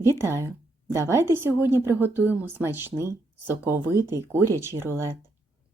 Вітаю! Давайте сьогодні приготуємо смачний, соковитий курячий рулет.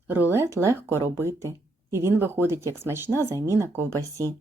Рулет легко робити, і він виходить як смачна заміна ковбасі.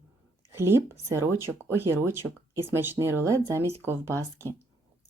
Хліб, сирочок, огірочок і смачний рулет замість ковбаски.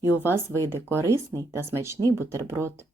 І у вас вийде корисний та смачний бутерброд.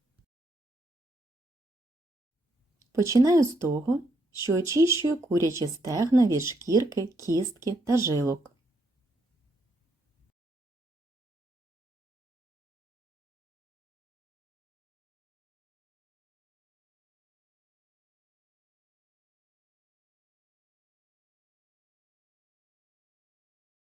Починаю з того, що очищую курячі стегна від шкірки, кістки та жилок.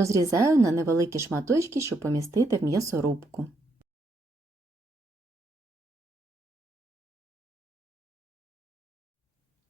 Розрізаю на невеликі шматочки, щоб помістити в м'ясорубку.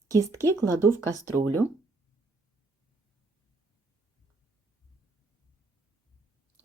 Кістки кладу в каструлю.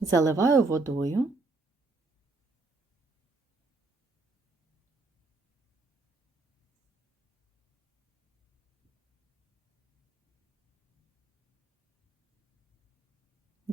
Заливаю водою.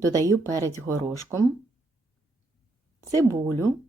Додаю перець горошком, цибулю,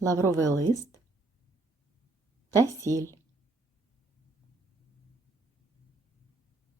лавровий лист та сіль.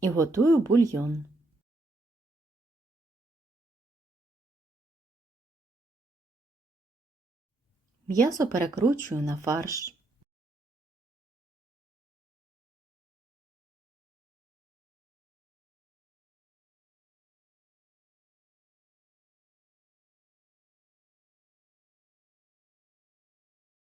І готую бульйон. М'ясо перекручую на фарш.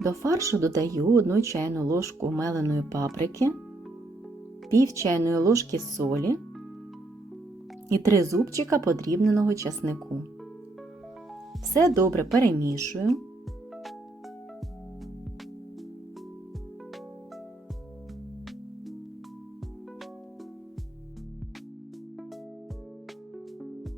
До фаршу додаю 1 чайну ложку меленої паприки, пів чайної ложки солі і 3 зубчика подрібненого часнику. Все добре перемішую.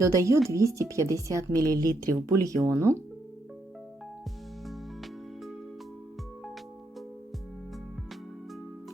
Додаю 250 мл бульйону.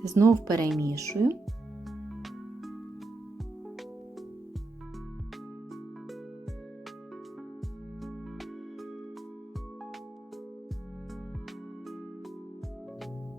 Знов перемішую.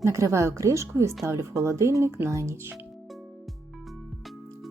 Накриваю кришкою і ставлю в холодильник на ніч.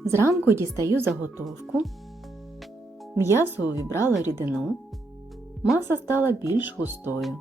Зранку дістаю заготовку. М'ясо увібрало рідину, маса стала більш густою.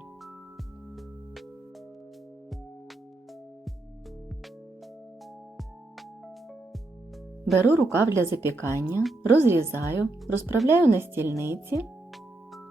Беру рукав для запікання, розрізаю, розправляю на стільниці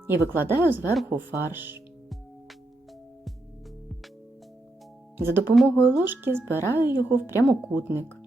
і викладаю зверху фарш. За допомогою ложки збираю його в прямокутник.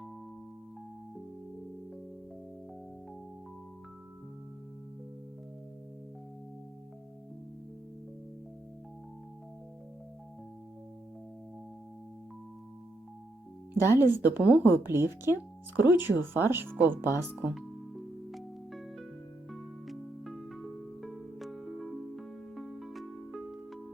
Далі з допомогою плівки скручую фарш в ковбаску.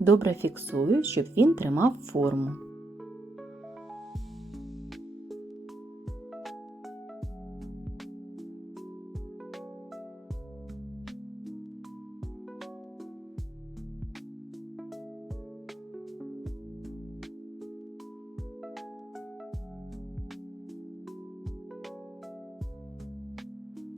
Добре фіксую, щоб він тримав форму.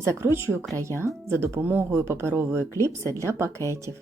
Закручую края за допомогою паперової кліпси для пакетів.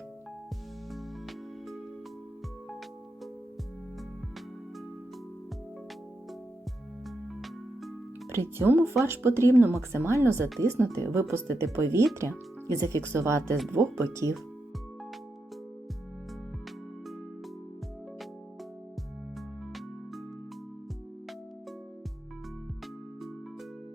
При цьому фарш потрібно максимально затиснути, випустити повітря і зафіксувати з двох боків.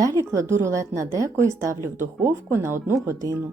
Далі кладу рулет на деко і ставлю в духовку на 1 годину.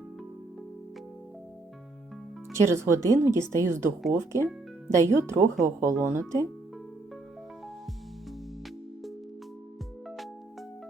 Через годину дістаю з духовки, даю трохи охолонути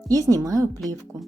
і знімаю плівку.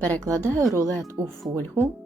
Перекладаю рулет у фольгу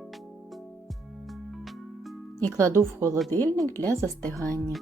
і кладу в холодильник для застигання.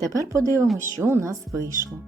Тепер подивимося, що у нас вийшло.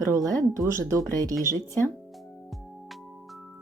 Рулет дуже добре ріжеться,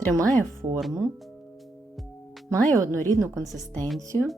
тримає форму, має однорідну консистенцію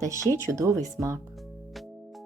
та ще чудовий смак.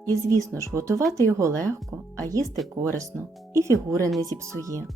І, звісно ж, готувати його легко, а їсти корисно і фігури не зіпсує.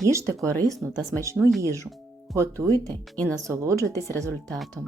Їжте корисну та смачну їжу, готуйте і насолоджуйтесь результатом.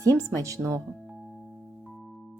Всім смачного!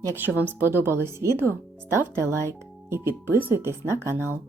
Якщо вам сподобалось відео, ставте лайк і підписуйтесь на канал.